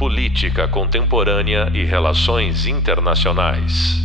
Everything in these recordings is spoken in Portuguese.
Política Contemporânea e Relações Internacionais.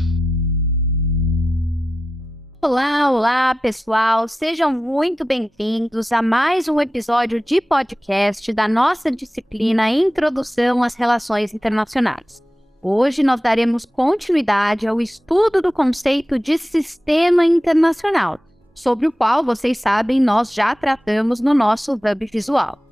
Olá, olá, pessoal. Sejam muito bem-vindos a mais um episódio de podcast da nossa disciplina Introdução às Relações Internacionais. Hoje nós daremos continuidade ao estudo do conceito de sistema internacional, sobre o qual vocês sabem nós já tratamos no nosso Hub Visual.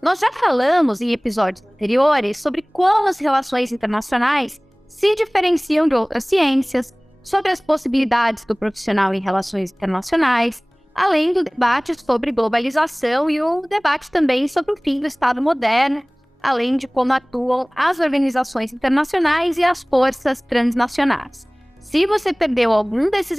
Nós já falamos em episódios anteriores sobre como as relações internacionais se diferenciam de outras ciências, sobre as possibilidades do profissional em relações internacionais, além do debate sobre globalização e o debate também sobre o fim do Estado moderno, além de como atuam as organizações internacionais e as forças transnacionais. Se você perdeu algum desses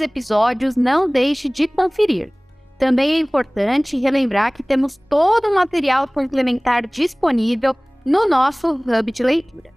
episódios, não deixe de conferir. Também é importante relembrar que temos todo o material complementar disponível no nosso hub de leitura.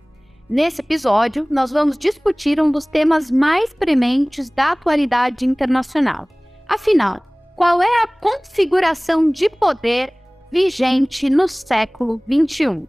Nesse episódio, nós vamos discutir um dos temas mais prementes da atualidade internacional. Afinal, qual é a configuração de poder vigente no século XXI?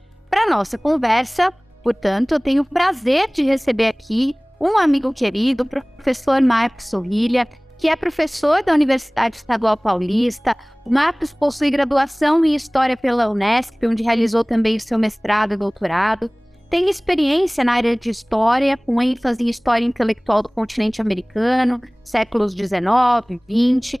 Para nossa conversa, portanto, eu tenho o prazer de receber aqui um amigo querido, o professor Marcos Sorrilha, que é professor da Universidade Estadual Paulista. O Marcos possui graduação em História pela Unesp, onde realizou também o seu mestrado e doutorado. Tem experiência na área de História, com ênfase em História Intelectual do continente americano, séculos 19 e 20,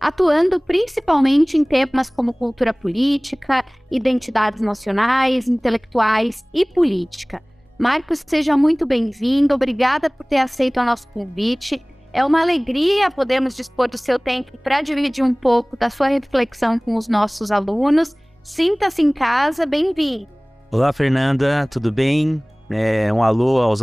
atuando principalmente em temas como cultura política, identidades nacionais, intelectuais e política. Marcos, seja muito bem-vindo. Obrigada por ter aceito o nosso convite é uma alegria podermos dispor do seu tempo para dividir um pouco da sua reflexão com os nossos alunos. Sinta-se em casa, bem-vindo. Olá, Fernanda, tudo bem? É, um alô aos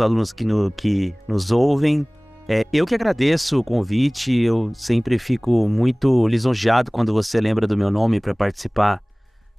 alunos que, no, que nos ouvem. É, eu que agradeço o convite, eu sempre fico muito lisonjeado quando você lembra do meu nome para participar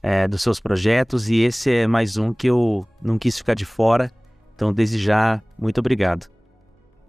é, dos seus projetos, e esse é mais um que eu não quis ficar de fora. Então, desde já, muito obrigado.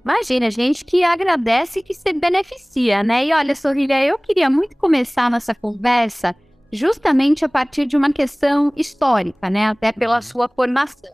Imagina, gente que agradece e que se beneficia, né? E olha, Sorrilha, eu queria muito começar nossa conversa justamente a partir de uma questão histórica, né? Até pela uhum. sua formação.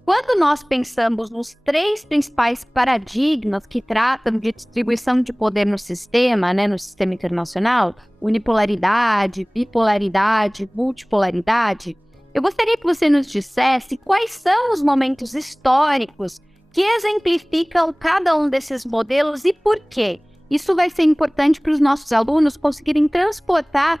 Quando nós pensamos nos três principais paradigmas que tratam de distribuição de poder no sistema, né, no sistema internacional, unipolaridade, bipolaridade, multipolaridade, eu gostaria que você nos dissesse quais são os momentos históricos que exemplificam cada um desses modelos e por quê. Isso vai ser importante para os nossos alunos conseguirem transportar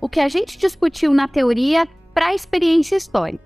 o que a gente discutiu na teoria para a experiência histórica.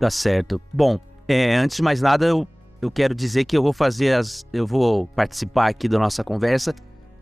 Tá certo. Bom, é, antes de mais nada, eu, eu quero dizer que eu vou fazer as. Eu vou participar aqui da nossa conversa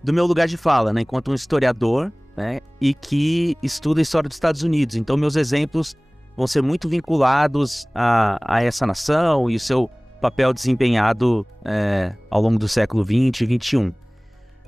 do meu lugar de fala, né? Enquanto um historiador, né? E que estuda a história dos Estados Unidos. Então, meus exemplos vão ser muito vinculados a, a essa nação e o seu papel desempenhado é, ao longo do século XX e XXI.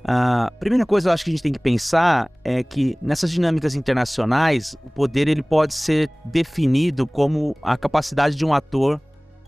A primeira coisa eu acho que a gente tem que pensar é que nessas dinâmicas internacionais, o poder ele pode ser definido como a capacidade de um ator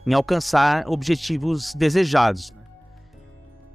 em alcançar objetivos desejados. Né?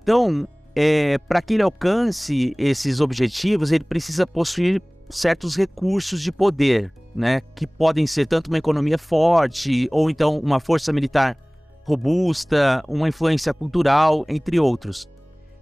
Então, é, para que ele alcance esses objetivos, ele precisa possuir certos recursos de poder, né? que podem ser tanto uma economia forte ou então uma força militar robusta, uma influência cultural, entre outros.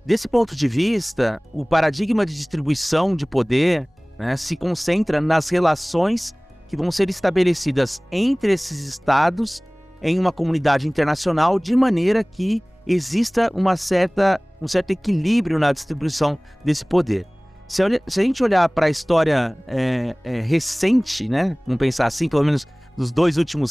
Desse ponto de vista, o paradigma de distribuição de poder né, se concentra nas relações que vão ser estabelecidas entre esses estados em uma comunidade internacional, de maneira que exista uma certa, um certo equilíbrio na distribuição desse poder. Se, a gente olhar para a história é, é, recente, né, vamos pensar assim, pelo menos dos dois últimos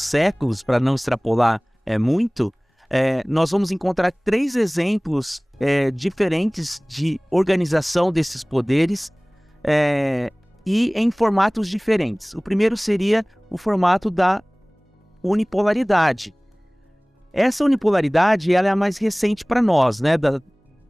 séculos, para não extrapolar é, muito, é, nós vamos encontrar três exemplos é, diferentes de organização desses poderes é, e em formatos diferentes. O primeiro seria o formato da unipolaridade. Essa unipolaridade ela é a mais recente para nós, né, da,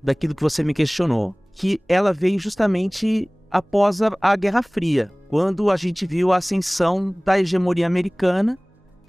daquilo que você me questionou, que ela veio justamente após a, a Guerra Fria, quando a gente viu a ascensão da hegemonia americana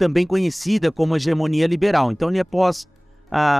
também conhecida como hegemonia liberal. Então, ali após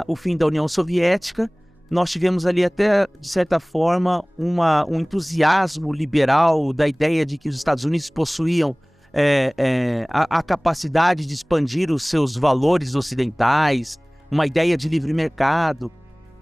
o fim da União Soviética, nós tivemos ali até, de certa forma, uma, um entusiasmo liberal da ideia de que os Estados Unidos possuíam é, é, a, a, capacidade de expandir os seus valores ocidentais, uma ideia de livre mercado.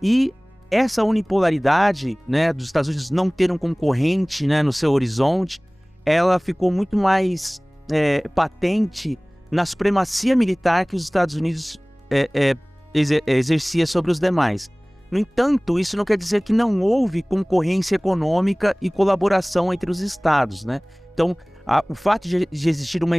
E essa unipolaridade né, dos Estados Unidos não ter um concorrente né, no seu horizonte, ela ficou muito mais é, patente na supremacia militar que os Estados Unidos é, é, exer exercia sobre os demais. No entanto, isso não quer dizer que não houve concorrência econômica e colaboração entre os estados, né? Então, a, o fato de, de, existir uma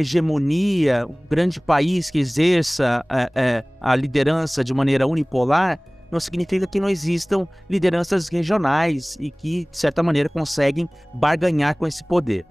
hegemonia, um grande país que exerça é, é, a liderança de maneira unipolar, não significa que não existam lideranças regionais e que, de certa maneira, conseguem barganhar com esse poder.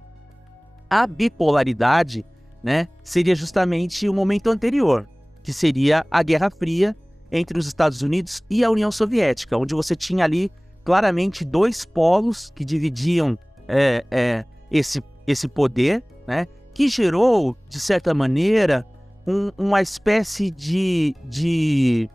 A bipolaridade né, seria justamente o momento anterior, que seria a Guerra Fria entre os Estados Unidos e a União Soviética, onde você tinha ali claramente dois polos que dividiam é, é, esse esse poder, né? Que gerou, de certa maneira, um, uma espécie de, de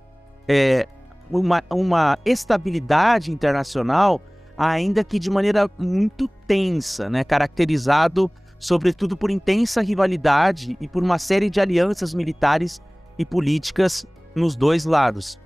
é, uma, uma estabilidade internacional, ainda que de maneira muito tensa, né? Caracterizado, sobretudo, por intensa rivalidade e por uma série de alianças militares e políticas nos dois lados.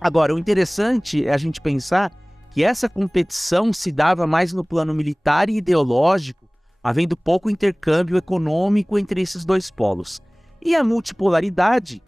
Agora, o interessante é a gente pensar que essa competição se dava mais no plano militar e ideológico havendo pouco intercâmbio econômico entre esses dois polos. E a multipolaridade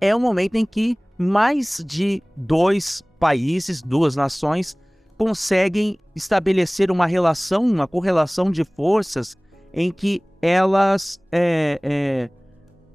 é o momento em que mais de dois países, duas nações, conseguem estabelecer uma relação, uma correlação de forças em que elas é, é,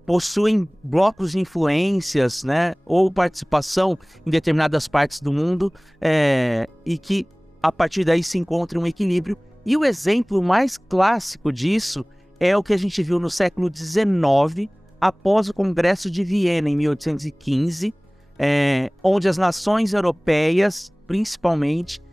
possuem blocos de influências, né, ou participação em determinadas partes do mundo, é, e que a partir daí se encontra um equilíbrio. E o exemplo mais clássico disso é o que a gente viu no século XIX, após o Congresso de Viena, em 1815, é, onde as nações europeias, principalmente,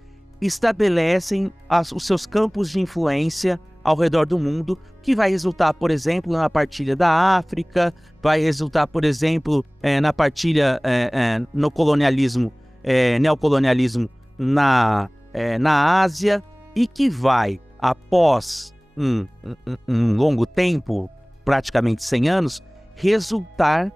estabelecem as, os seus campos de influência ao redor do mundo, que vai resultar, por exemplo, na partilha da África, vai resultar, por exemplo, é, na partilha é, é no colonialismo, é, neocolonialismo na, é, na Ásia, e que vai, após um, um, um longo tempo, praticamente 100 anos, resultar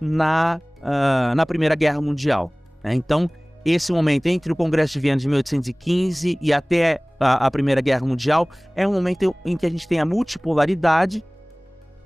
na, uh, na Primeira Guerra Mundial. Né? Então, esse momento entre o Congresso de Viena de 1815 e até a, a, Primeira Guerra Mundial é um momento em que a gente tem a multipolaridade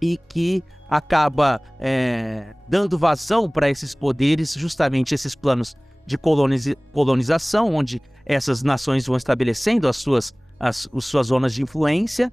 e que acaba é, dando vazão para esses poderes, justamente esses planos de colonização, onde essas nações vão estabelecendo as suas, as, as suas zonas de influência,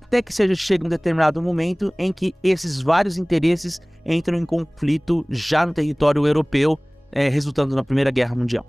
até que seja chega um determinado momento em que esses vários interesses entram em conflito já no território europeu, é, resultando na Primeira Guerra Mundial.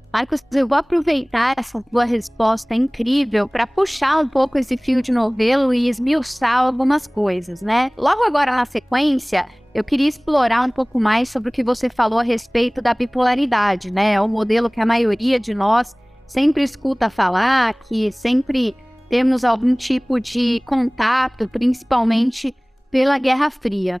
Marcos, eu vou aproveitar essa tua resposta incrível para puxar um pouco esse fio de novelo e esmiuçar algumas coisas, né? Logo agora na sequência, eu queria explorar um pouco mais sobre o que você falou a respeito da bipolaridade, né? É modelo que a maioria de nós sempre escuta falar, que sempre temos algum tipo de contato, principalmente pela Guerra Fria.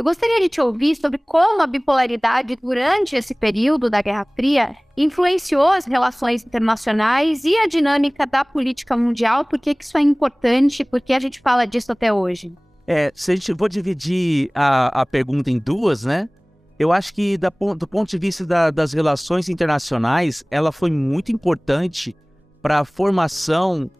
Eu gostaria de te ouvir sobre como a bipolaridade durante esse período da Guerra Fria influenciou as relações internacionais e a dinâmica da política mundial, por que isso é importante, por que a gente fala disso até hoje. É, se a gente vou dividir a, a pergunta em duas, né? Eu acho que da, do ponto de vista da, das relações internacionais, ela foi muito importante para a formação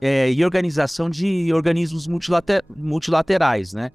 é, e organização de organismos multilater, multilaterais, né?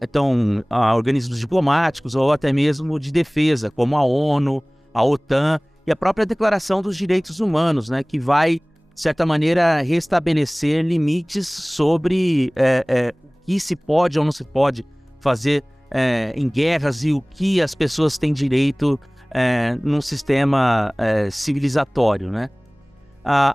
Então, organismos diplomáticos ou até mesmo de defesa, como a ONU, a OTAN e a própria Declaração dos Direitos Humanos, né? Que vai, de certa maneira, restabelecer limites sobre é, é, que se pode ou não se pode fazer é, em guerras e o que as pessoas têm direito é, num sistema é, civilizatório, né?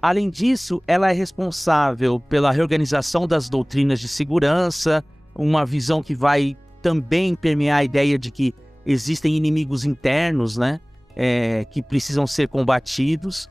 Além disso, ela é responsável pela reorganização das doutrinas de segurança, uma visão que vai também permear a ideia de que existem inimigos internos, né? É, que precisam ser combatidos.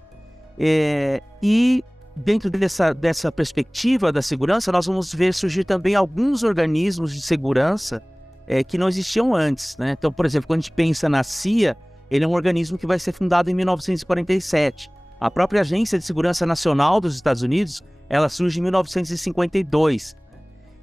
É, e dentro dessa, dessa perspectiva da segurança, nós vamos ver surgir também alguns organismos de segurança é, que não existiam antes. Né? Então, por exemplo, quando a gente pensa na CIA, ele é um organismo que vai ser fundado em 1947. A própria Agência de Segurança Nacional dos Estados Unidos, ela surge em 1952.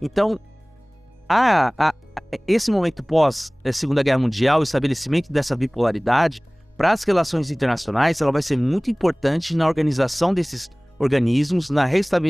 Então, a, a, esse momento pós eh, Segunda Guerra Mundial, o estabelecimento dessa bipolaridade, para as relações internacionais, ela vai ser muito importante na organização desses organismos, na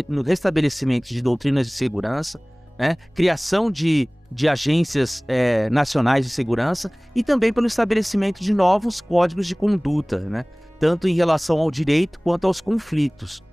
no restabelecimento de doutrinas de segurança, né, criação de, de agências é, nacionais de segurança e também pelo estabelecimento de novos códigos de conduta, né, tanto em relação ao direito quanto aos conflitos.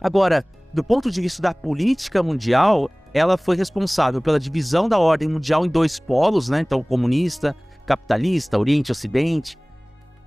Agora, do ponto de vista da política mundial, ela foi responsável pela divisão da ordem mundial em dois polos, né, então comunista, capitalista, Oriente Ocidente,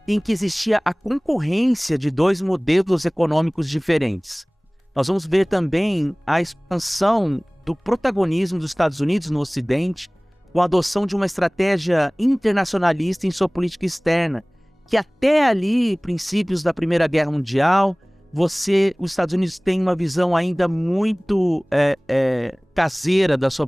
em que existia a concorrência de dois modelos econômicos diferentes. Nós vamos ver também a expansão do protagonismo dos Estados Unidos no Ocidente com a adoção de uma estratégia internacionalista em sua política externa, que até ali, princípios da Primeira Guerra Mundial, você, os Estados Unidos têm uma visão ainda muito é, é, caseira da sua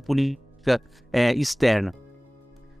política é, externa.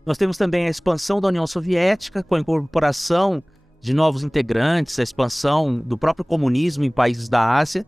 Nós temos também a expansão da União Soviética, com a incorporação de novos integrantes, a expansão do próprio comunismo em países da Ásia,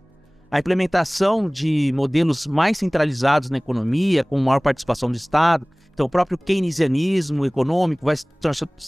a implementação de modelos mais centralizados na economia, com maior participação do Estado. Então, o próprio keynesianismo econômico vai se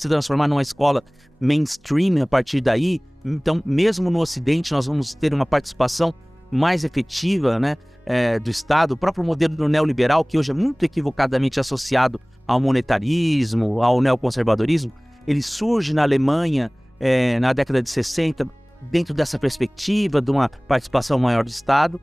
transformar numa escola mainstream a partir daí. Então, mesmo no Ocidente, nós vamos ter uma participação mais efetiva né, é, do Estado. O próprio modelo neoliberal, que hoje é muito equivocadamente associado ao monetarismo, ao neoconservadorismo, ele surge na Alemanha é, na década de 60, dentro dessa perspectiva de uma participação maior do Estado.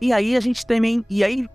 E aí a gente também, e aí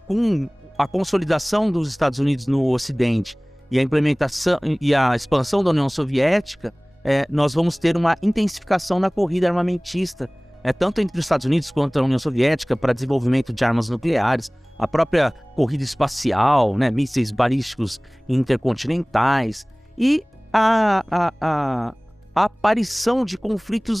com a consolidação dos Estados Unidos no Ocidente e a implementação e a expansão da União Soviética, é, nós vamos ter uma intensificação na corrida armamentista, é, tanto entre os Estados Unidos quanto a União Soviética para desenvolvimento de armas nucleares, a própria corrida espacial, né, mísseis balísticos intercontinentais e a, a, a, a, aparição de conflitos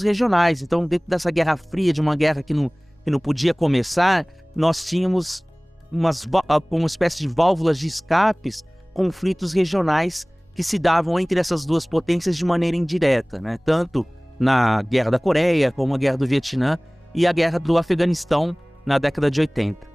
regionais. Então, dentro dessa Guerra Fria, de uma guerra que não, que não podia começar, nós tínhamos umas, uma espécie de válvulas de escapes, conflitos regionais que se davam entre essas duas potências de maneira indireta, né? tanto na Guerra da Coreia, como a Guerra do Vietnã e a Guerra do Afeganistão na década de 80.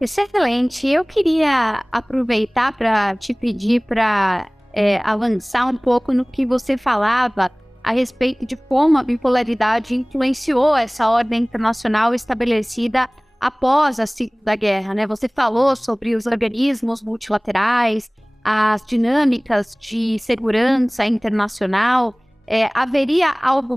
Excelente. Eu queria aproveitar para te pedir para é, avançar um pouco no que você falava a respeito de como a bipolaridade influenciou essa ordem internacional estabelecida após a Segunda Guerra. Né? Você falou sobre os organismos multilaterais, as dinâmicas de segurança internacional. É, haveria algo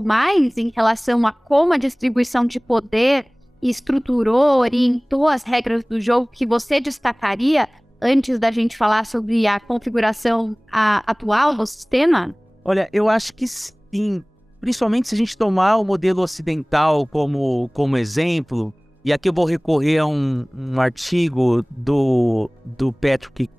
mais em relação a como a distribuição de poder estruturou, orientou as regras do jogo que você destacaria antes da gente falar sobre a configuração a, atual do sistema? Olha, eu acho que sim. Principalmente se a gente tomar o modelo ocidental como, como exemplo, e aqui eu vou recorrer a um, um artigo do, do Patrick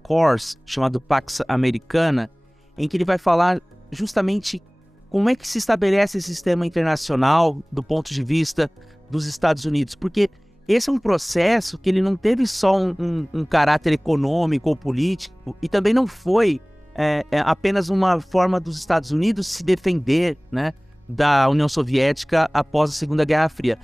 Kors, chamado Pax Americana, em que ele vai falar justamente como é que se estabelece esse sistema internacional do ponto de vista dos Estados Unidos, porque esse é um processo que ele não teve só um, um, um caráter econômico ou político e também não foi é, é apenas uma forma dos Estados Unidos se defender né, da União Soviética após a Segunda Guerra Fria.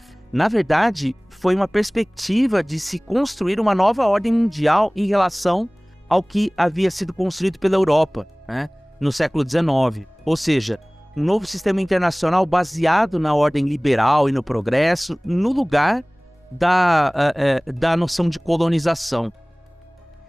Na verdade, foi uma perspectiva de se construir uma nova ordem mundial em relação ao que havia sido construído pela Europa né, no século XIX. Ou seja, um novo sistema internacional baseado na ordem liberal e no progresso, no lugar da, uh, uh, da noção de colonização.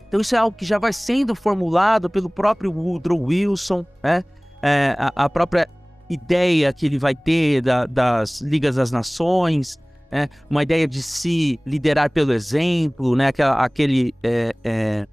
Então isso é algo que já vai sendo formulado pelo próprio Woodrow Wilson, né? É, a, a, própria ideia que ele vai ter da, das Ligas das Nações, né? uma ideia de se liderar pelo exemplo, né? aquele, é, é,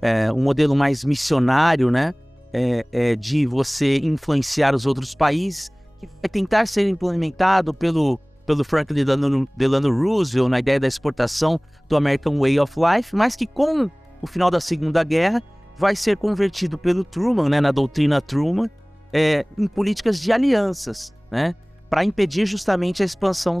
é, um modelo mais missionário, né? é, é, de você influenciar os outros países, que vai tentar ser implementado pelo, pelo Franklin Delano, Delano Roosevelt na ideia da exportação do American Way of Life, mas que com o final da Segunda Guerra vai ser convertido pelo Truman, né, na doutrina Truman, é, em políticas de alianças, né, para impedir justamente a expansão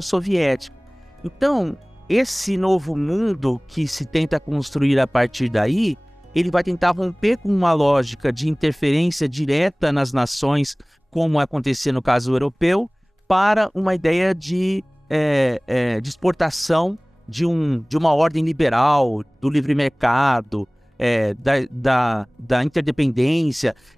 soviética. Então, esse novo mundo que se tenta construir a partir daí ele vai tentar romper com uma lógica de interferência direta nas nações, como acontecia no caso europeu, para uma ideia de, é, é, de exportação de, um, de uma ordem liberal, do livre mercado, é, da, da, da, interdependência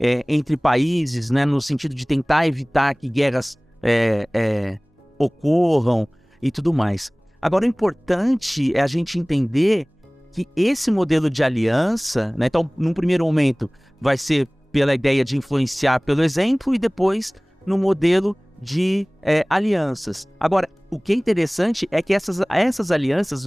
é, entre países, né, no sentido de tentar evitar que guerras é, é ocorram e tudo mais. Agora, o importante é a gente entender que esse modelo de aliança, né, então, num primeiro momento, vai ser pela ideia de influenciar pelo exemplo e depois no modelo de é, alianças. Agora, o que é interessante é que essas, essas alianças,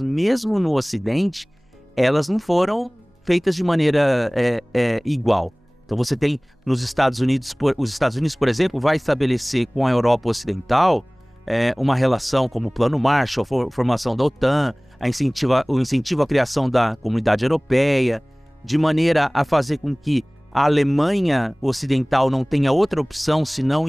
mesmo no Ocidente, elas não foram feitas de maneira é, é, igual. Então você tem nos Estados Unidos, por, os Estados Unidos, por exemplo, vai estabelecer com a Europa Ocidental é, uma relação como o Plano Marshall, for, formação da OTAN, a incentiva, o incentivo à criação da comunidade europeia, de maneira a fazer com que a Alemanha Ocidental não tenha outra opção senão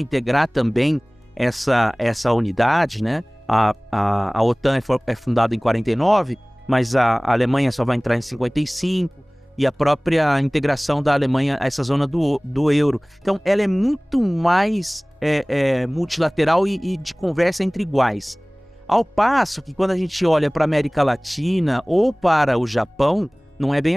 integrar também essa, essa unidade, né? A, a, a OTAN é, for, é fundada em 49, mas a, a Alemanha só vai entrar em 55 e a própria integração da Alemanha a essa zona do, do euro. Então, ela é muito mais é, é, multilateral e, e, de conversa entre iguais. Ao passo que, quando a gente olha para a América Latina ou para o Japão, não é bem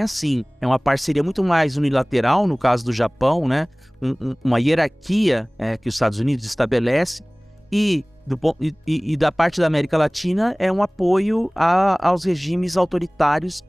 assim. É uma parceria muito mais unilateral, no caso do Japão, né? Um, um, uma hierarquia é, que os Estados Unidos estabelece, e, do, e, e, da parte da América Latina é um apoio a, aos regimes autoritários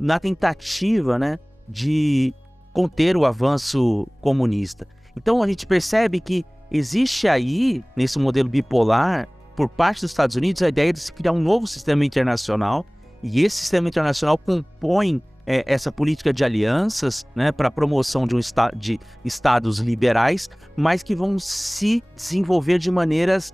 na tentativa né, de conter o avanço comunista. Então a gente percebe que existe aí, nesse modelo bipolar, por parte dos Estados Unidos, a ideia de se criar um novo sistema internacional, e esse sistema internacional compõe é, essa política de alianças né, para a promoção de, um esta de estados liberais, mas que vão se desenvolver de maneiras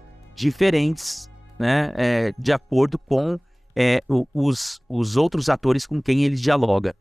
diferentes, né, é, de acordo com é, os, os outros atores com quem ele dialoga.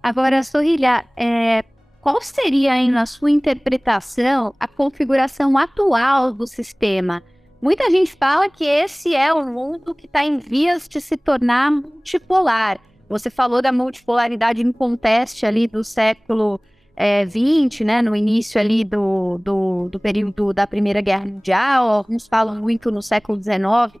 Agora, Sorrilha, é, qual seria, aí, na sua interpretação, a configuração atual do sistema? Muita gente fala que esse é um mundo que está em vias de se tornar multipolar. Você falou da multipolaridade em conteste ali do século é, 20, né, no início ali do, do, do, período da Primeira Guerra Mundial, alguns falam muito no século XIX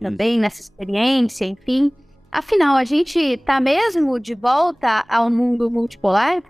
também, Isso. nessa experiência, enfim. Afinal, a gente está mesmo de volta ao mundo multipolar?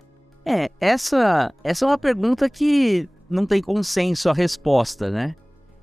É, essa, essa é uma pergunta que não tem consenso a resposta, né?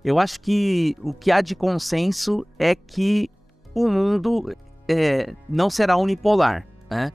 Eu acho que o que há de consenso é que o mundo é, não será unipolar, né?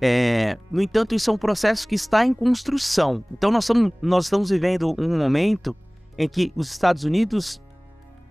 É, no entanto, isso é um processo que está em construção. Então, nós estamos, nós estamos vivendo um momento em que os Estados Unidos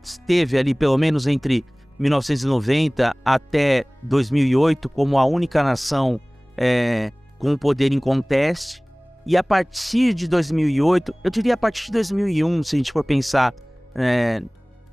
esteve ali, pelo menos entre 1990 até 2008, como a única nação é, com poder em conteste. E a partir de 2008, eu diria a partir de 2001, se a gente for pensar é,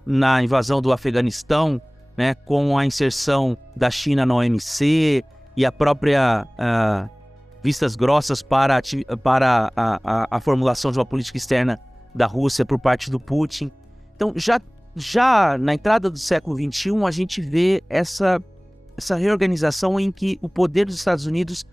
na invasão do Afeganistão, né, com a inserção da China na OMC, e a própria uh, vistas grossas para, a, para a, a, a, formulação de uma política externa da Rússia por parte do Putin. Então, já, já na entrada do século XXI, a gente vê essa, essa reorganização em que o poder dos Estados Unidos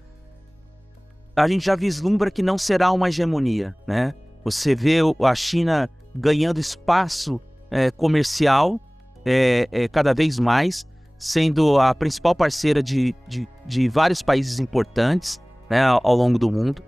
a gente já vislumbra que não será uma hegemonia, né? Você vê a China ganhando espaço é, comercial é, é, cada vez mais, sendo a principal parceira de, de, de vários países importantes né, ao longo do mundo.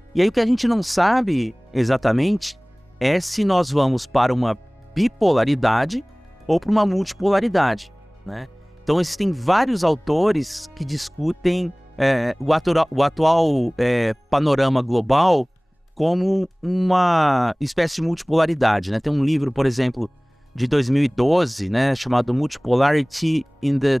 E aí o que a gente não sabe exatamente é se nós vamos para uma bipolaridade ou para uma multipolaridade. Né? Então existem vários autores que discutem é, o, atual, o atual é, panorama global como uma espécie de multipolaridade. Né? Tem um livro, por exemplo, de 2012, né, chamado Multipolarity in the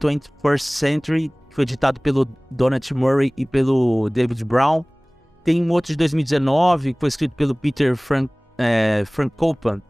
21st Century, que foi editado pelo Donald Murray e pelo David Brown. Tem um outro de 2019, que foi escrito pelo Peter Frank, é, Frank Copeland,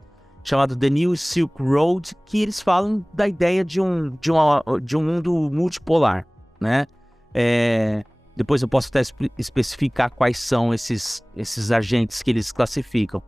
chamado The New Silk Road, que eles falam da ideia de um, de uma, de um mundo multipolar, né? É, depois eu posso até especificar quais são esses, esses agentes que eles classificam.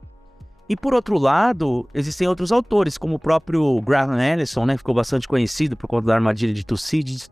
E por outro lado, existem outros autores, como o próprio Graham Allison, né, ficou bastante conhecido por conta da armadilha de Tucídides,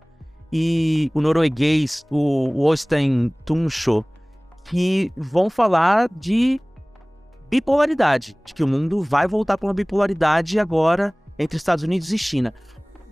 e o norueguês, o Øystein Tunshaw, que vão falar de bipolaridade, de que o mundo vai voltar para uma bipolaridade agora entre Estados Unidos e China.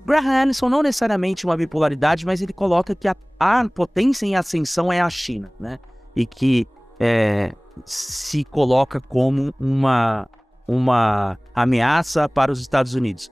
Graham Allison não necessariamente uma bipolaridade, mas ele coloca que a, a potência em ascensão é a China, né? E que é, se coloca como uma, uma ameaça para os Estados Unidos.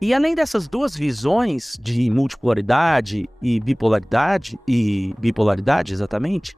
E além dessas duas visões de multipolaridade e bipolaridade, e bipolaridade exatamente,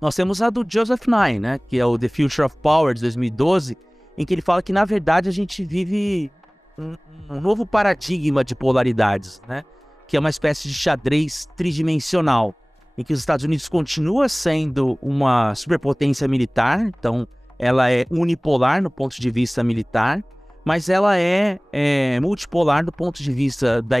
nós temos a do Joseph Nye, né, que é o The Future of Power de 2012, em que ele fala que na verdade a gente vive um, um novo paradigma de polaridades, né, que é uma espécie de xadrez tridimensional, em que os Estados Unidos continua sendo uma superpotência militar, então ela é unipolar no ponto de vista militar, mas ela é, é multipolar do ponto de vista da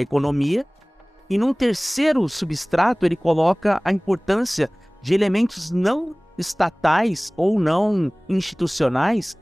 economia. E num terceiro substrato, ele coloca a importância de elementos não estatais ou não institucionais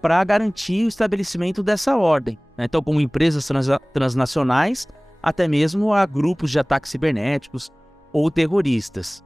para garantir o estabelecimento dessa ordem. Né? Então, como empresas trans transnacionais, até mesmo a grupos de ataques cibernéticos ou terroristas.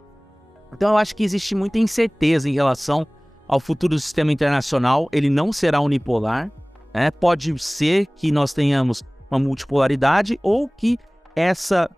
Então, eu acho que existe muita incerteza em relação ao futuro do sistema internacional. Ele não será unipolar, né? Pode ser que nós tenhamos uma multipolaridade ou que essa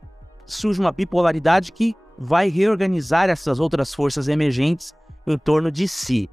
surja uma bipolaridade que vai reorganizar essas outras forças emergentes em torno de si.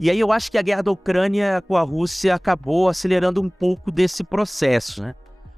E aí eu acho que a guerra da Ucrânia com a Rússia acabou acelerando um pouco desse processo, né?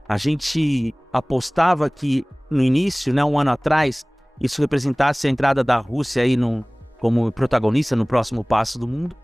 A gente apostava que no início, né, um ano atrás, isso representasse a entrada da Rússia aí no, como protagonista no próximo passo do mundo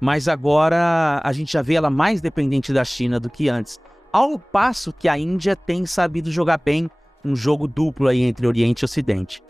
mas agora a gente já vê ela mais dependente da China do que antes. Ao passo que a Índia tem sabido jogar bem um jogo duplo aí entre Oriente e Ocidente.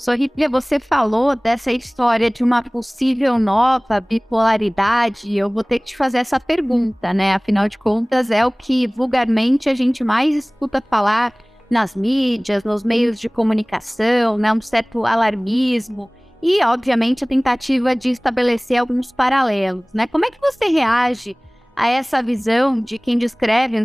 Sorripia, você falou dessa história de uma possível nova bipolaridade. Eu vou ter que te fazer essa pergunta, né? Afinal de contas, é o que vulgarmente a gente mais escuta falar nas mídias, nos meios de comunicação, né? Um certo alarmismo e, obviamente, a tentativa de estabelecer alguns paralelos. Né? Como é que você reage a essa visão de quem descreve o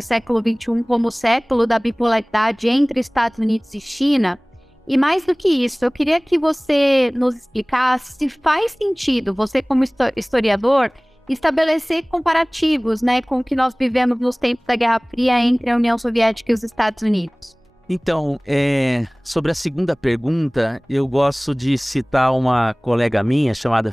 século XXI como o século da bipolaridade entre Estados Unidos e China? E mais do que isso, eu queria que você nos explicasse se faz sentido, você como historiador, estabelecer comparativos né, com o que nós vivemos nos tempos da Guerra Fria entre a União Soviética e os Estados Unidos. Então, é, sobre a segunda pergunta, eu gosto de citar uma colega minha chamada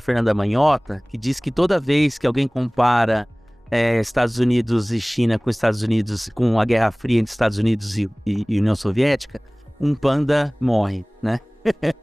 Fernanda Manhota, que diz que toda vez que alguém compara é, Estados Unidos e China com Estados Unidos, com a Guerra Fria entre Estados Unidos e, e, e União Soviética, um panda morre, né?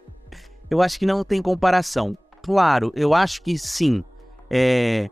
eu acho que não tem comparação. Claro, eu acho que sim. É,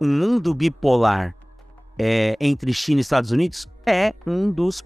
um mundo bipolar é, entre China e Estados Unidos é um dos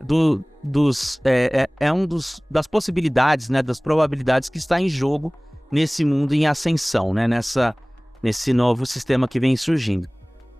do, dos é, é, é, um dos das possibilidades, né, das probabilidades que está em jogo nesse mundo em ascensão, né, nessa nesse novo sistema que vem surgindo.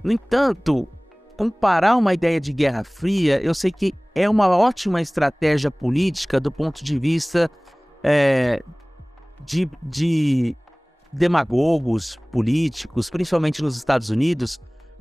No entanto, comparar uma ideia de Guerra Fria, eu sei que é uma ótima estratégia política do ponto de vista é, de, de demagogos políticos, principalmente nos Estados Unidos,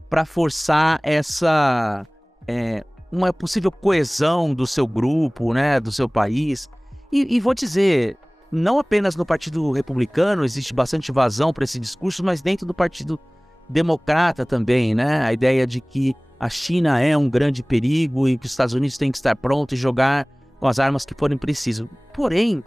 para forçar essa é, uma possível coesão do seu grupo, né, do seu país. E, e vou dizer, não apenas no Partido Republicano existe bastante vazão para esse discurso, mas dentro do Partido Democrata também, né? A ideia de que a China é um grande perigo e que os Estados Unidos têm que estar pronto e jogar com as armas que forem preciso. Porém,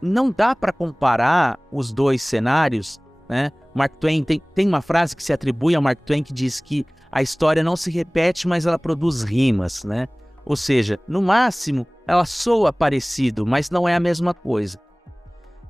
não dá para comparar os dois cenários, né? Mark Twain tem, tem uma frase que se atribui a Mark Twain que diz que a história não se repete, mas ela produz rimas, né? Ou seja, no máximo, ela soa parecido, mas não é a mesma coisa.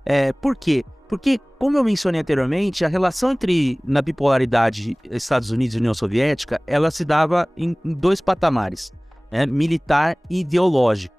É, por quê? Porque, como eu mencionei anteriormente, a relação entre na bipolaridade Estados Unidos e União Soviética, ela se dava em, em dois patamares, né? militar e ideológico.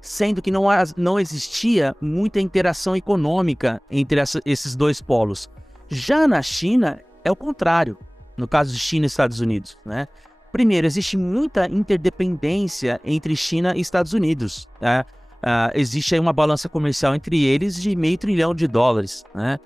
Sendo que não, não existia muita interação econômica entre essa, esses dois polos. Já na China, é o contrário no caso de China e Estados Unidos, né? Primeiro, existe muita interdependência entre China e Estados Unidos. Né? Uh, existe aí uma balança comercial entre eles de meio trilhão de dólares. Né?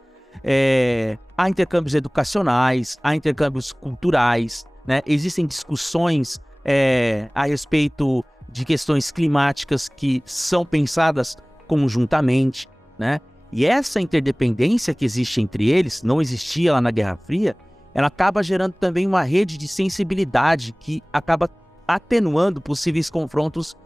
É, há intercâmbios educacionais, há intercâmbios culturais, né? existem discussões é, a respeito de questões climáticas que são pensadas conjuntamente. Né? E essa interdependência que existe entre eles, não existia lá na Guerra Fria, ela acaba gerando também uma rede de sensibilidade que acaba atenuando possíveis confrontos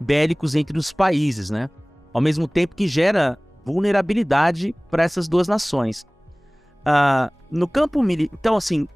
bélicos entre os países, né? Ao mesmo tempo que gera vulnerabilidade para essas duas nações. Uh, no campo militar, então assim,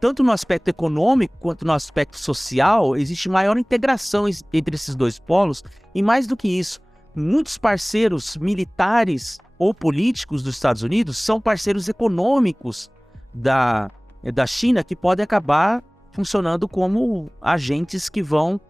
tanto no aspecto econômico quanto no aspecto social, existe maior integração entre esses dois polos, e mais do que isso, muitos parceiros militares ou políticos dos Estados Unidos são parceiros econômicos da, da China que podem acabar funcionando como agentes que vão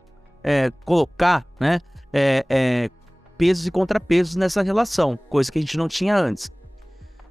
é, colocar né, é, é, pesos e contrapesos nessa relação, coisa que a gente não tinha antes.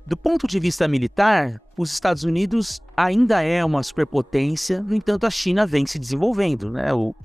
Do ponto de vista militar, os Estados Unidos ainda é uma superpotência, no entanto, a China vem se desenvolvendo. Né? O,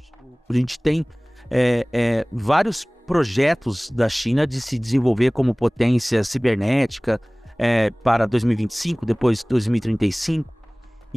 a gente tem é, é, vários projetos da China de se desenvolver como potência cibernética é, para 2025, depois 2035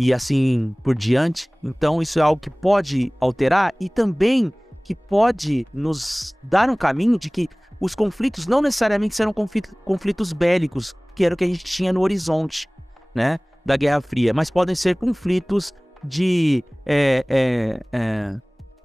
e assim por diante. Então, isso é algo que pode alterar e também que pode nos dar um caminho de que os conflitos não necessariamente serão conflitos bélicos, que era o que a gente tinha no horizonte, né, da Guerra Fria, mas podem ser conflitos de é, é, é,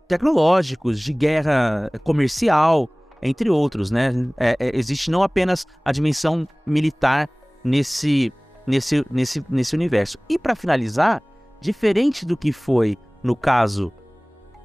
tecnológicos, de guerra comercial, entre outros, né? É, é, existe não apenas a dimensão militar nesse, nesse, nesse, nesse universo. E para finalizar, diferente do que foi no caso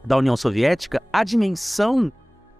da União Soviética, a dimensão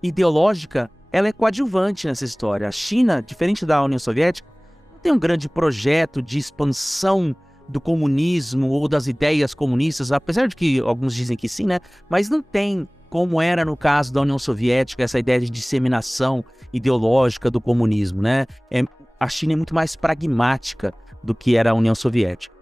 ideológica ela é coadjuvante nessa história. A China, diferente da União Soviética, não tem um grande projeto de expansão do comunismo ou das ideias comunistas, apesar de que alguns dizem que sim, né? Mas não tem, como era no caso da União Soviética, essa ideia de disseminação ideológica do comunismo, né? É, a China é muito mais pragmática do que era a União Soviética.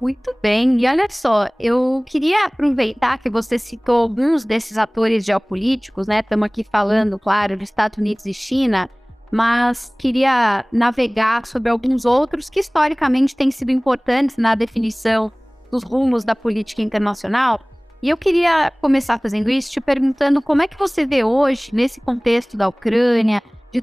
Muito bem. E olha só, eu queria aproveitar que você citou alguns desses atores geopolíticos, né? Estamos aqui falando, claro, de Estados Unidos e China, mas queria navegar sobre alguns outros que historicamente têm sido importantes na definição dos rumos da política internacional. E eu queria começar fazendo isso te perguntando como é que você vê hoje, nesse contexto da Ucrânia, de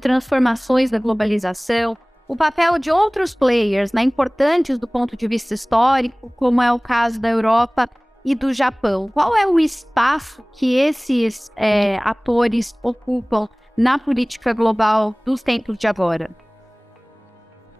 transformações da globalização, o papel de outros players, né, importantes do ponto de vista histórico, como é o caso da Europa e do Japão. Qual é o espaço que esses é, atores ocupam na política global dos tempos de agora?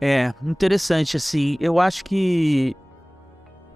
É interessante assim. Eu acho que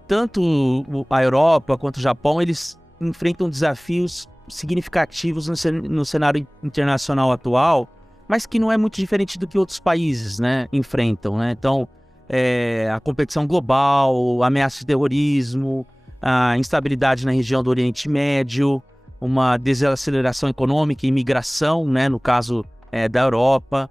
tanto a Europa quanto o Japão eles enfrentam desafios significativos no cenário internacional atual mas que não é muito diferente do que outros países né, enfrentam. Né? Então, é, a competição global, ameaça de terrorismo, a instabilidade na região do Oriente Médio, uma desaceleração econômica e imigração, né, no caso é, da Europa,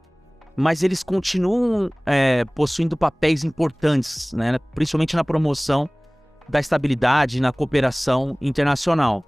mas eles continuam é, possuindo papéis importantes, né, principalmente na promoção da estabilidade na cooperação internacional.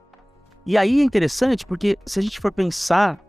E aí é interessante porque se a gente for pensar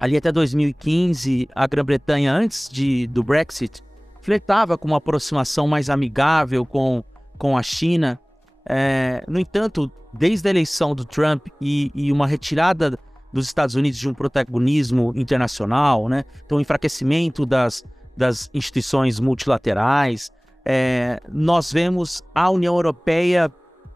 ali até 2015, a Grã-Bretanha, antes de, do Brexit, flertava com uma aproximação mais amigável com, com a China. É, no entanto, desde a eleição do Trump e, e, uma retirada dos Estados Unidos de um protagonismo internacional, né? então o enfraquecimento das, das instituições multilaterais, é, nós vemos a União Europeia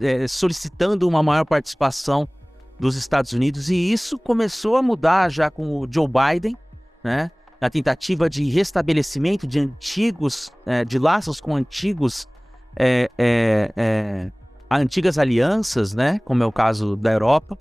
é, solicitando uma maior participação dos Estados Unidos, e isso começou a mudar já com o Joe Biden, né? Na tentativa de restabelecimento de antigos, é, de laços com antigos, é, é, é, antigas alianças, né? Como é o caso da Europa.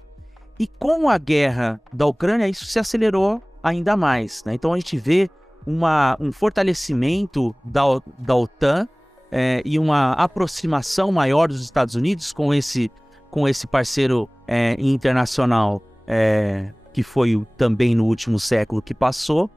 E com a guerra da Ucrânia, isso se acelerou ainda mais. Né? Então a gente vê uma, um fortalecimento da, da OTAN é, e uma aproximação maior dos Estados Unidos com esse com esse parceiro é, internacional é, que foi também no último século que passou.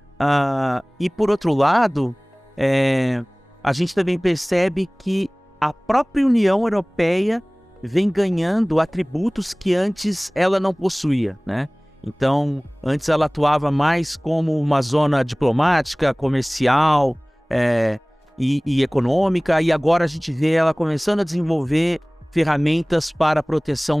Uh, e por outro lado, é, a gente também percebe que a própria União Europeia vem ganhando atributos que antes ela não possuía, né? Então, antes ela atuava mais como uma zona diplomática, comercial é, e, e, econômica, e agora a gente vê ela começando a desenvolver ferramentas para proteção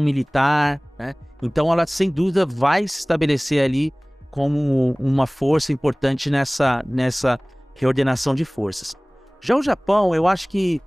militar, né? Então ela sem dúvida vai se estabelecer ali como uma força importante nessa, nessa reordenação de forças. Já o Japão, eu acho que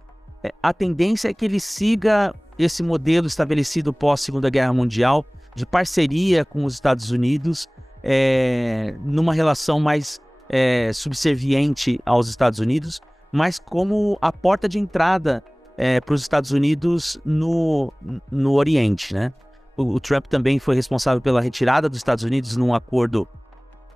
é, a tendência é que ele siga esse modelo estabelecido pós Segunda Guerra Mundial de parceria com os Estados Unidos, é, numa relação mais é, subserviente aos Estados Unidos, mas como a porta de entrada é, para os Estados Unidos no, no Oriente, né? O, o, Trump também foi responsável pela retirada dos Estados Unidos num acordo,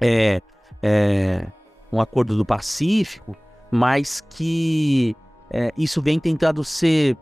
é, é, um acordo do Pacífico, mas que é, isso vem tentando ser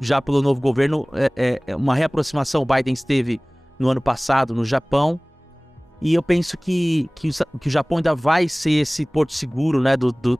já pelo novo governo é, é, uma reaproximação. O Biden esteve no ano passado no Japão e eu penso que, que, o, que o Japão ainda vai ser esse porto seguro, né, do, do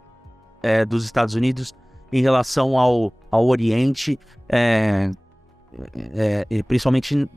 dos Estados Unidos em relação ao, ao Oriente, é, é, é principalmente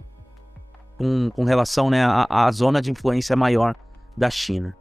com, com relação né, à, à zona de influência maior da China.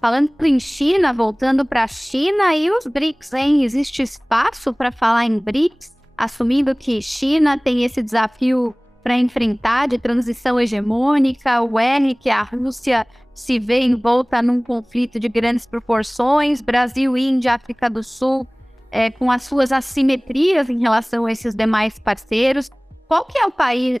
Falando em China, voltando para a China e os BRICS, hein? Existe espaço para falar em BRICS, assumindo que China tem esse desafio para enfrentar de transição hegemônica, o R que a Rússia se vê envolta num conflito de grandes proporções, Brasil, Índia, África do Sul, é, com as suas assimetrias em relação a esses demais parceiros. Qual que é o, país,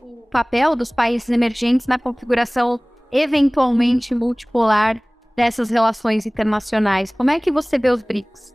o papel dos países emergentes na configuração eventualmente multipolar dessas relações internacionais? Como é que você vê os BRICS?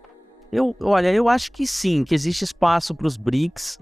Eu, olha, eu acho que sim, que existe espaço para os BRICS.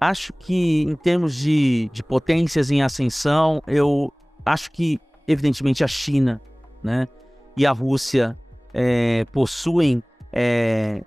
Acho que em termos de, de potências em ascensão, eu acho que evidentemente a China, né, e a Rússia é, possuem é,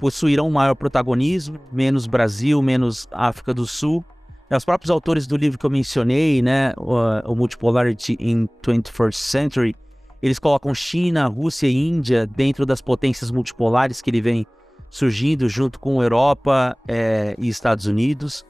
possuirão maior protagonismo, menos Brasil, menos África do Sul. É, os próprios autores do livro que eu mencionei, né, o, o Multipolarity in 21st Century, eles colocam China, Rússia e Índia dentro das potências multipolares que ele vem surgindo junto com Europa é, e Estados Unidos.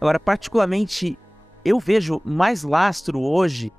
Agora, particularmente, eu vejo mais lastro hoje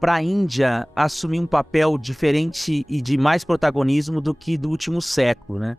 para a Índia assumir um papel diferente e de mais protagonismo do que do último século, né?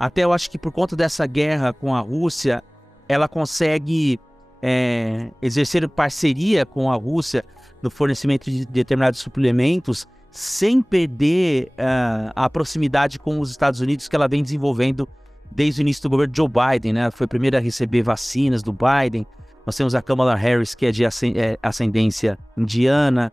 Até eu acho que por conta dessa guerra com a Rússia, ela consegue é, exercer parceria com a Rússia no fornecimento de determinados suplementos sem perder uh, a proximidade com os Estados Unidos que ela vem desenvolvendo desde o início do governo Joe Biden, né? Foi a primeira a receber vacinas do Biden. Nós temos a Kamala Harris, que é de é, ascendência indiana.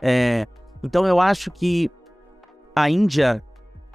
É, então eu acho que a Índia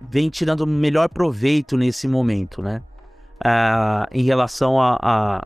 vem tirando melhor proveito nesse momento, né? Uh, em relação a,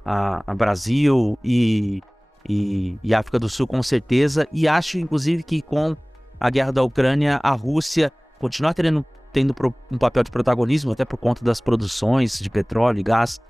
a, a Brasil e, e, e, África do Sul, com certeza. E acho, inclusive, que com a guerra da Ucrânia, a Rússia continua tendo, tendo um papel de protagonismo, até por conta das produções de petróleo e gás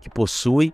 que possui.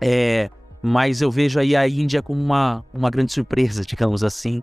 É, mas eu vejo aí a Índia como uma, uma grande surpresa, digamos assim,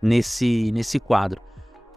nesse, nesse quadro.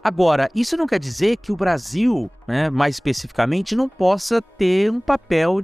Agora, isso não quer dizer que o Brasil, né, mais especificamente, não possa ter um papel,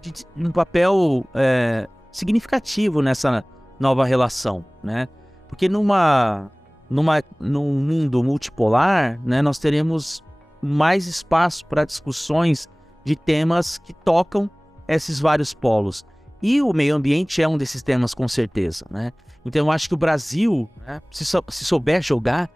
de, um papel é, significativo nessa nova relação, né? Porque numa, numa, num mundo multipolar, né, nós teremos mais espaço para discussões de temas que tocam esses vários polos. E o meio ambiente é um desses temas, com certeza, né? Então eu acho que o Brasil, né, se, se souber jogar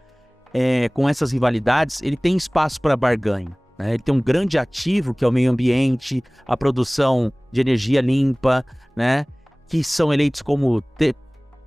é, com essas rivalidades, ele tem espaço para barganha. Né? Ele tem um grande ativo, que é o meio ambiente, a produção de energia limpa, né? que são eleitos como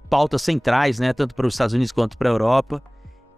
pautas centrais, né? tanto para os Estados Unidos quanto para a Europa.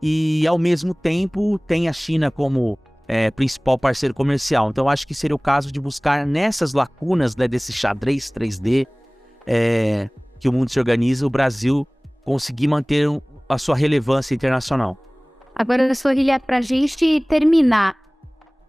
E, ao mesmo tempo, tem a China como é, principal parceiro comercial. Então, acho que seria o caso de buscar nessas lacunas né, desse xadrez 3D é, que o mundo se organiza, o Brasil conseguir manter a sua relevância internacional. Agora, Sorrilha, para a gente terminar,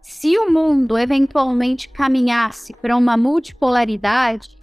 se o mundo eventualmente caminhasse para uma multipolaridade,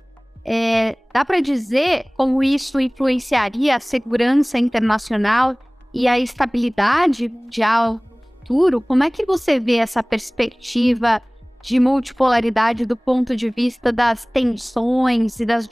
é, dá para dizer como isso influenciaria a segurança internacional e a estabilidade mundial no futuro? Como é que você vê essa perspectiva de multipolaridade do ponto de vista das tensões e das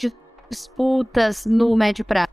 disputas no médio prazo?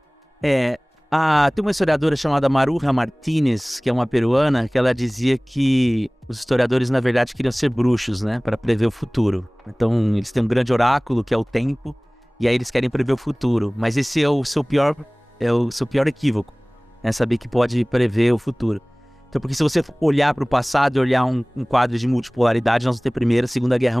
É, a, tem uma historiadora chamada Maruja Martinez, que é uma peruana, que ela dizia que os historiadores, na verdade, queriam ser bruxos, né? Para prever o futuro. Então, eles têm um grande oráculo, que é o tempo, e aí eles querem prever o futuro. Mas esse é o seu pior, é o seu pior equívoco, é saber que pode prever o futuro. Então, porque se você olhar para o passado e olhar um, um, quadro de multipolaridade, nós vamos ter Primeira e Segunda Guerra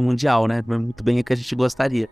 Mundial, né? Muito bem é que a gente gostaria.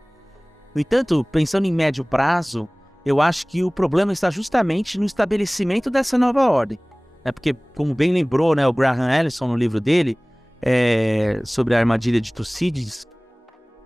No entanto, pensando em médio prazo, eu acho que o problema está justamente no estabelecimento dessa nova ordem. É porque, como bem lembrou né, o Graham Allison no livro dele, é, sobre a armadilha de Tucídides,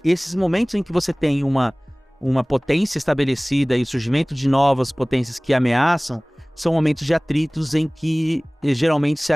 esses momentos em que você tem uma, uma potência estabelecida e o surgimento de novas potências que ameaçam, são momentos de atritos em que eh, geralmente se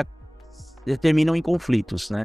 terminam em conflitos, né?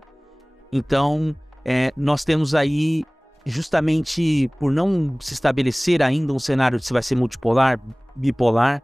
Então, é, nós temos aí, justamente por não se estabelecer ainda um cenário de se vai ser multipolar, bipolar,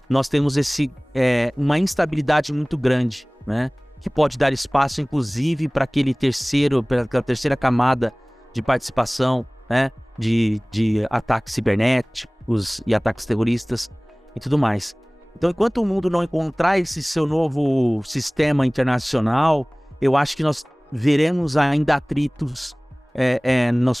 nós temos esse, é, uma instabilidade muito grande, né? Que pode dar espaço, inclusive, para aquele terceiro, para aquela terceira camada de participação, né? De, de ataques cibernéticos e ataques terroristas e tudo mais. Então, enquanto o mundo não encontrar esse seu novo sistema internacional, eu acho que nós veremos ainda atritos é, é, nos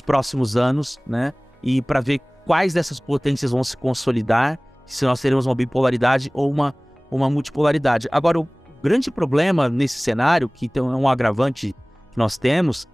próximos anos, né? E para ver quais dessas potências vão se consolidar, se nós teremos uma bipolaridade ou uma, uma multipolaridade. Agora, o grande problema nesse cenário, que então é um agravante que nós temos,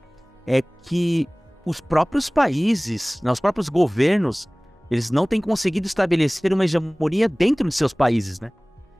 é que os próprios países, né, os próprios governos, eles não têm conseguido estabelecer uma hegemonia dentro de seus países, né?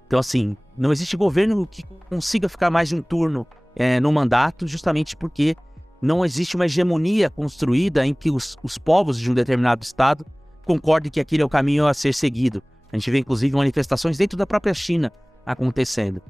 Então, assim, não existe governo que consiga ficar mais de um turno é, no mandato, justamente porque não existe uma hegemonia construída em que os, os povos de um determinado estado concordem que aquele é o caminho a ser seguido. A gente vê, inclusive, manifestações dentro da própria China acontecendo.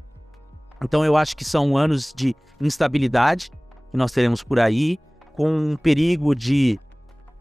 Então, eu acho que são anos de instabilidade que nós teremos por aí, com um perigo de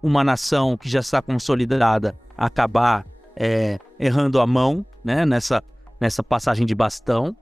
uma nação que já está consolidada acabar é, errando a mão né, nessa, nessa passagem de bastão.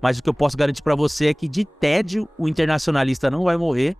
Mas o que eu posso garantir para você é que de tédio o internacionalista não vai morrer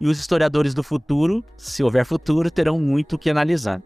e os historiadores do futuro, se houver futuro, terão muito o que analisar.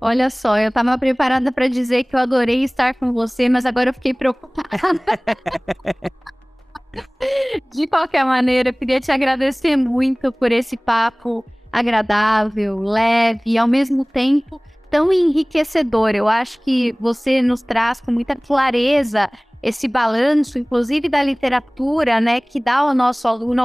Olha só, eu estava preparada para dizer que eu adorei estar com você, mas agora eu fiquei preocupada. De qualquer maneira, eu queria te agradecer muito por esse papo agradável, leve e ao mesmo tempo tão enriquecedor. Eu acho que você nos traz com muita clareza esse balanço, inclusive da literatura, né, que dá ao nosso aluno a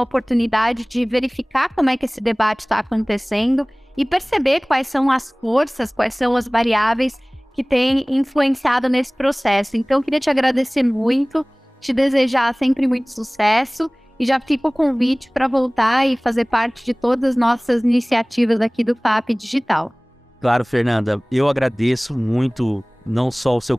oportunidade de verificar como é que esse debate está acontecendo e perceber quais são as forças, quais são as variáveis que têm influenciado nesse processo. Então, queria te agradecer muito, te desejar sempre muito sucesso e já fica o convite para voltar e fazer parte de todas as nossas iniciativas aqui do FAP Digital. Claro, Fernanda, eu agradeço muito não só o seu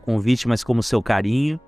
convite, mas como o seu carinho.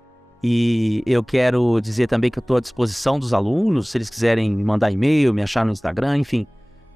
E eu quero dizer também que eu estou à disposição dos alunos, se eles quiserem me mandar e-mail, me achar no Instagram, enfim,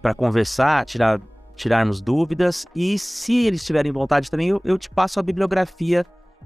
para conversar, tirar, tirarmos dúvidas. E se eles tiverem vontade também, eu, eu te passo a bibliografia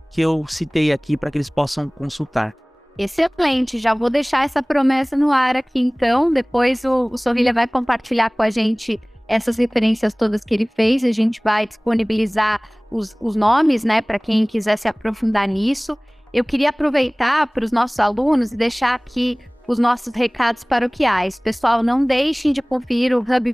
que eu citei aqui para que eles possam consultar. Excelente, já vou deixar essa promessa no ar aqui então. Depois o, o Sorrilha vai compartilhar com a gente essas referências todas que ele fez. A gente vai disponibilizar os, os nomes, né, para quem quiser se aprofundar nisso. Eu queria aproveitar para os nossos alunos e deixar aqui os nossos recados paroquiais. Pessoal, não deixem de conferir o Hub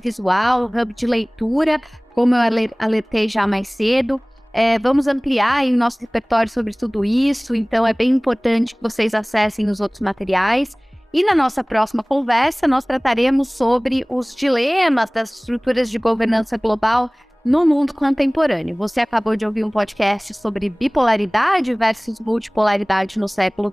Visual, o Hub de Leitura, como eu alertei já mais cedo. É, vamos ampliar o nosso repertório sobre tudo isso, então é bem importante que vocês acessem os outros materiais. E na nossa próxima conversa, nós trataremos sobre os dilemas das estruturas de governança global no mundo contemporâneo. Você acabou de ouvir um podcast sobre bipolaridade versus multipolaridade no século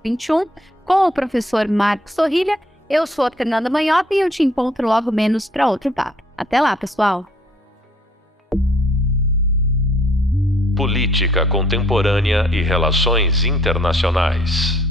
XXI, com o professor Marcos Sorrilha. Eu sou a Fernanda Manhota e eu te encontro logo menos para outro papo. Até lá, pessoal! Política Contemporânea e Relações Internacionais.